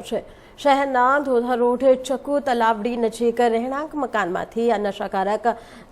ઝડપાયો છે. શહેરના ધોધા રોડ ચકુ તલાવડી નજીક રહેણાંક મકાનમાંથી આ નશાકારક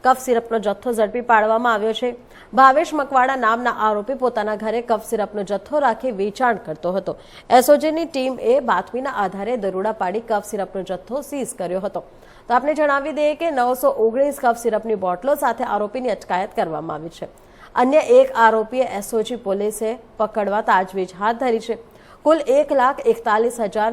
કફ સિરપનો જથ્થો ઝડપી પાડવામાં આવ્યો છે. ભાવેશ મકવાડા નામના આરોપી પોતાના ઘરે કફ સિરપનો જથ્થો રાખી વેચાણ કરતો હતો. એસઓજીની ટીમએ બાતમીના આધારે દરોડા પાડી કફ સિરપનો જથ્થો સીઝ કર્યો હતો. તો આપણે જણાવી દઈએ કે નવસો ઓગણીસ કફ સિરપની બોટલો સાથે આરોપીની અટકાયત કરવામાં આવી છે. અન્ય એક આરોપીએ એસઓજી પોલીસે પકડવા તાજવીજ હાથ ધરી છે. કુલ એક લાખ એકતાલીસ હજાર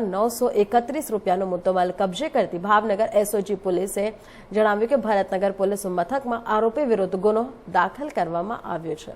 નવસો એકત્રીસ રૂપિયાનો મુદ્દોમાલ કબજે કરતી ભાવનગર એસઓજી પોલીસે જણાવ્યું કે ભરતનગર પોલીસ મથકમાં આરોપી વિરુદ્ધ ગુનો દાખલ કરવામાં આવ્યો છે.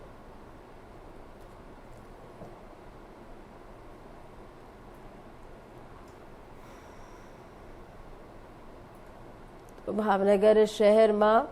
ભાવનગર શહેરમાં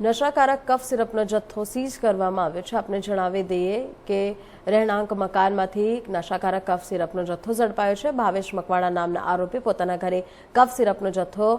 નશાકારક કફ સિરપનો જથ્થો સીઝ કરવામાં આવ્યો છે. આપણે જણાવી દઈએ કે રહેણાંક મકાનમાંથી નશાકારક કફ સિરપનો જથ્થો ઝડપાયો છે. ભાવેશ મકવાણા નામના આરોપી પોતાના ઘરે કફ સિરપનો જથ્થો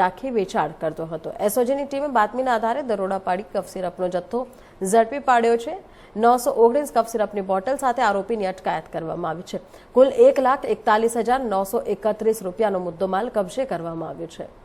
રાખી વેચાણ કરતો હતો. એસઓજીની ટીમે બાતમીના આધારે દરોડા પાડી કફ સિરપનો જથ્થો ઝડપી પાડ્યો છે. નવસો ઓગણીસ કફ સિરપની બોટલ સાથે આરોપીની અટકાયત કરવામાં આવી છે. કુલ એક લાખ એકતાલીસ હજાર નવસો એકત્રીસ રૂપિયાનો મુદ્દોમાલ કબજે કરવામાં આવ્યો છે.